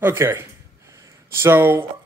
Okay, so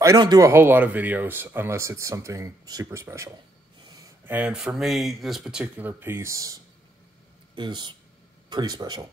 I don't do a whole lot of videos unless it's something super special. And for me, this particular piece is pretty special.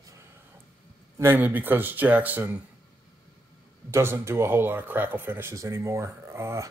Namely because Jackson doesn't do a whole lot of crackle finishes anymore. Uh,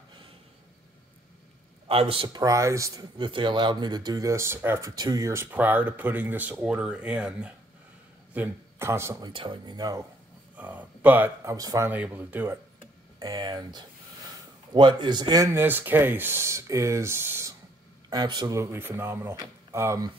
I was surprised that they allowed me to do this after two years prior to putting this order in, then constantly telling me no. But I was finally able to do it. And what is in this case is absolutely phenomenal. Um,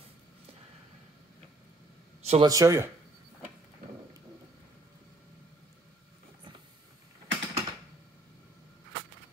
so let's show you.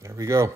There we go.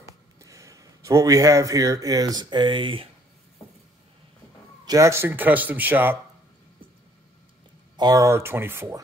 So what we have here is a Jackson Custom Shop RR24.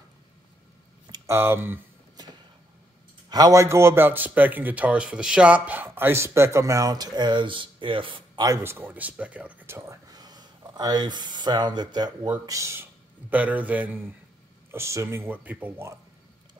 Um, how I go about specing guitars for the shop, I spec them out as if I was going to spec out a guitar. I found that that works better than assuming what people want.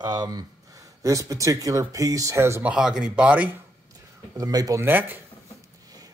Um, this particular piece has a mahogany body with a maple neck.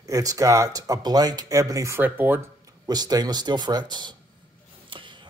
It's got a blank ebony fretboard with stainless steel frets.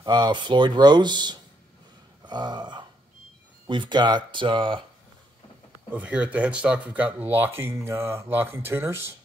Uh, Floyd Rose. Uh, we've got uh, over here at the headstock, we've got locking uh, locking tuners,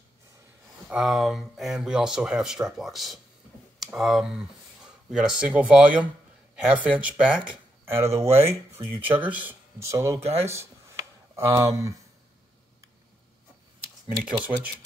um, and we also have strap locks. Um, we got a single volume, half inch back out of the way for you chuggers and solo guys. Um, mini kill switch.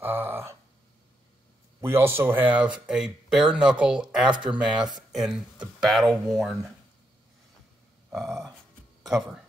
Uh, we also have a bare knuckle aftermath in the battle worn uh, cover.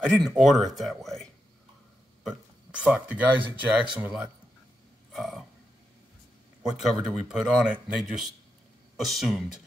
I didn't order it that way, but fuck, the guys at Jackson were like, uh, "What cover do we put on it?" And they just assumed.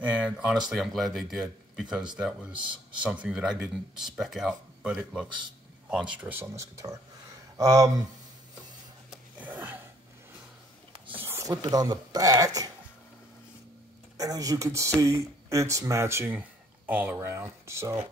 And honestly, I'm glad they did because that was something that I didn't spec out, but it looks monstrous on this guitar. Um, flip it on the back. And as you can see, it's matching all around. So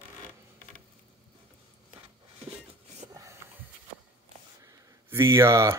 the uh,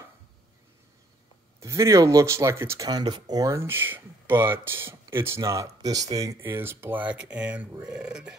the video looks like it's kind of orange, but it's not. This thing is black and red.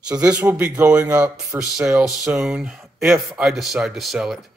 So this will be going up for sale soon if I decide to sell it.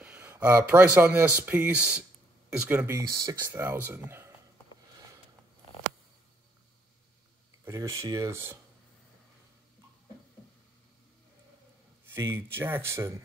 Uh, price on this piece is going to be 6000 But here she is. The Jackson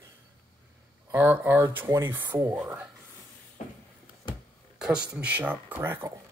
RR24 Custom Shop Crackle.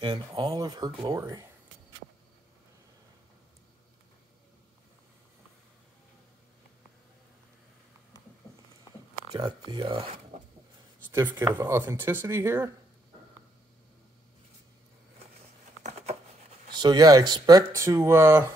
In all of her glory. Got the uh, certificate of authenticity here. So yeah, expect to uh,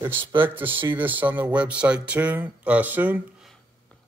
expect to see this on the website too uh, soon.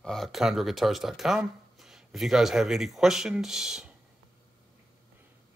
Uh, ChondroGuitars.com. If you guys have any questions,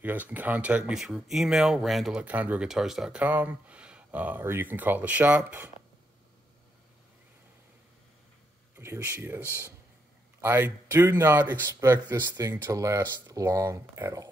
you guys can contact me through email, randall at chondroguitars.com, uh, or you can call the shop. But here she is. I do not expect this thing to last long at all.